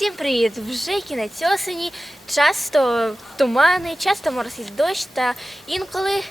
Всім привіт! Вже кінець осені, часто тумани, часто моросить дощ та інколи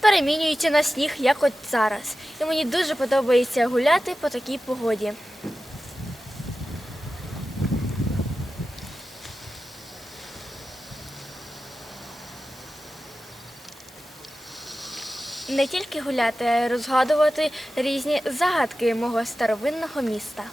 перемінюється на сніг, як от зараз. І мені дуже подобається гуляти по такій погоді. Не тільки гуляти, а й розгадувати різні загадки мого старовинного міста.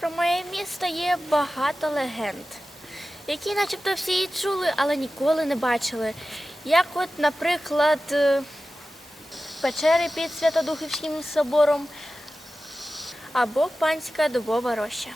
Про моє місто є багато легенд, які начебто всі чули, але ніколи не бачили. Як от, наприклад, е, печери під Святодухівським собором або панська дубова роща.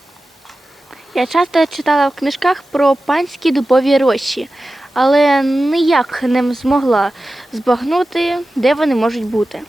Я часто читала в книжках про панські дубові рощі, але ніяк не змогла збагнути, де вони можуть бути.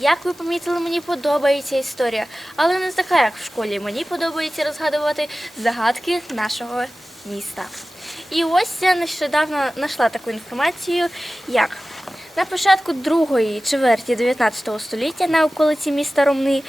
Як ви помітили, мені подобається історія, але не така, як в школі. Мені подобається розгадувати загадки нашого міста. І ось я нещодавно знайшла таку інформацію, як на початку другої чверті 19 століття на околиці міста Ромни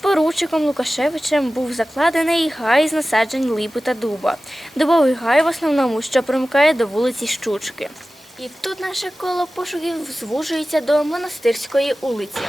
поручиком Лукашевичем був закладений гай з насаджень липи та дуба. Дубовий гай в основному, що примикає до вулиці Щучки. І тут наше коло пошуків звужується до монастирської вулиці.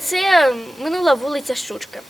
Це минула вулиця Щучки.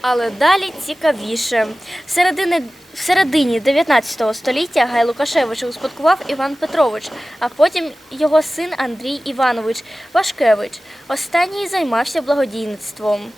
Але далі цікавіше. В середині, в середині 19 століття Гай Лукашевича успадкував Іван Петрович, а потім його син Андрій Іванович Вашкевич. Останній займався благодійництвом.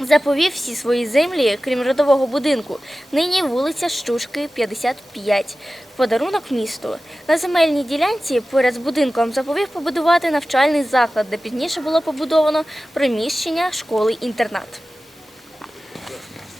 Заповів всі свої землі, крім родового будинку. Нині вулиця Щучки, 55. В подарунок місту. На земельній ділянці поряд з будинком заповів побудувати навчальний заклад, де пізніше було побудовано приміщення школи-інтернат.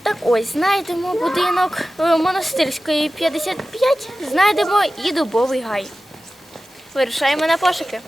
Так ось, знайдемо будинок е, монастирської 55, знайдемо і дубовий гай. Вирушаємо на пошуки.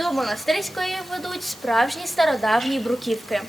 До монастирської ведуть справжні стародавні бруківки.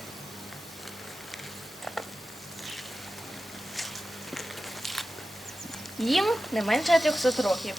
Їм не менше 300 років.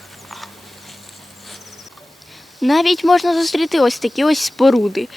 Навіть можна зустріти ось такі ось споруди.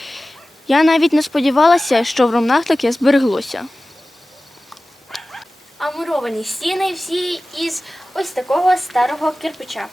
Я навіть не сподівалася, що в Ромнах таке збереглося. А муровані стіни всі із ось такого старого кирпича.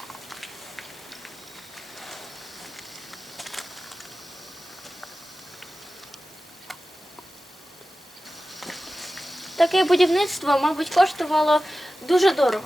Таке будівництво, мабуть, коштувало дуже дорого.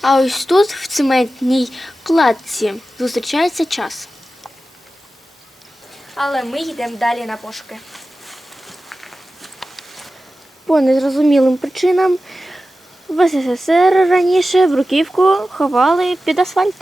А ось тут, в цементній кладці, зустрічається час. Але ми йдемо далі на пошуки. По незрозумілим причинам в СССР раніше бруківку ховали під асфальт.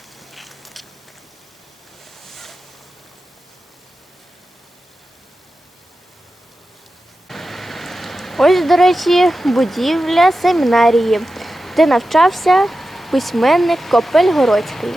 Ось, до речі, будівля семінарії, де навчався письменник Копель-Городський.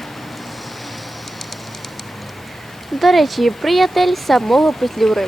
До речі, приятель самого Петлюри.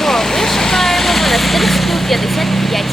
Ну, а ми шукаємо монастирську 55.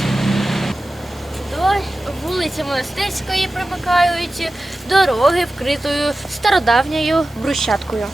До вулиці монастирської примикають дороги, вкритою стародавньою брусчаткою.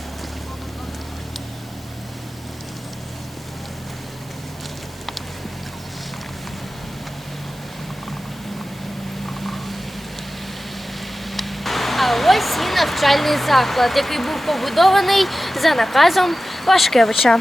А ось і навчальний заклад, який був побудований за наказом Вашкевича.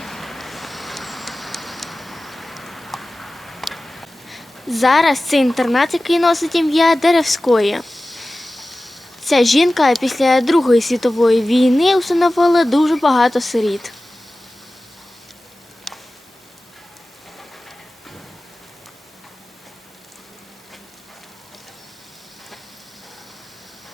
Зараз це інтернат, який носить ім'я Деревської. Ця жінка після Другої світової війни усиновила дуже багато сиріт.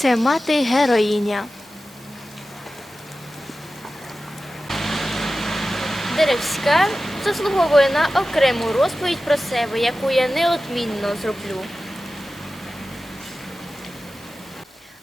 Це мати героїня. Деревська заслуговує на окрему розповідь про себе, яку я неодмінно зроблю.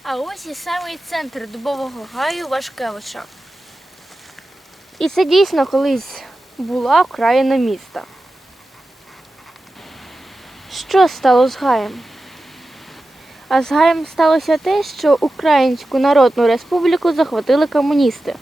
А ось і самий центр дубового гаю Вашкевича. І це дійсно колись була окраїна міста. Що стало з Гаєм? А з сталося те, що Українську Народну Республіку захватили комуністи.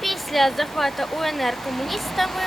Після захвату УНР комуністами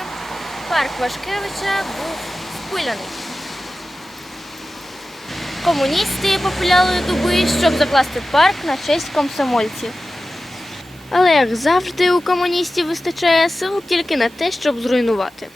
парк Вашкевича був спиляний. Комуністи попиляли дуби, щоб закласти парк на честь комсомольців. Але, як завжди, у комуністів вистачає сил тільки на те, щоб зруйнувати.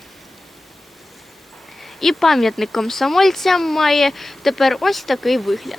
І пам'ятник комсомольцям має тепер ось такий вигляд.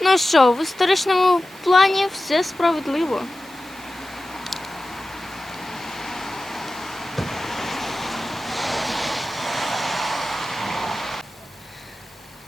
Ну що, в історичному плані все справедливо.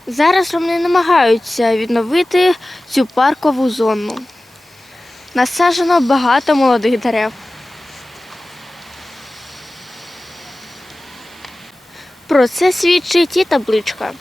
Зараз вони намагаються відновити цю паркову зону. Насаджено багато молодих дерев. Про це свідчить і табличка.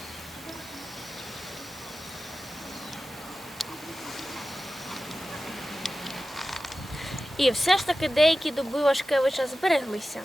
І все ж таки деякі дуби Вашкевича збереглися.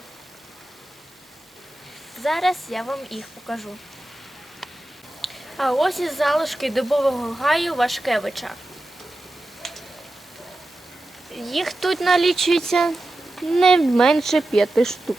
Зараз я вам їх покажу. А ось і залишки дубового гаю Вашкевича. Їх тут налічується не менше п'яти штук.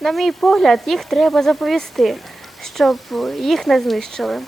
На мій погляд, їх треба заповісти, щоб їх не знищили.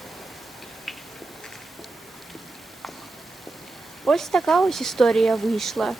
Ось така ось історія вийшла.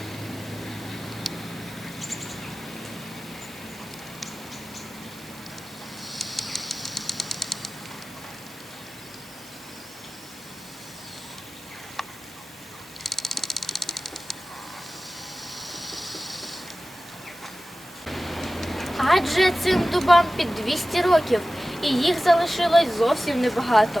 Адже цим дубам під 200 років, і їх залишилось зовсім небагато.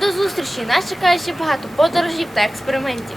До зустрічі! Нас чекає ще багато подорожів та експериментів.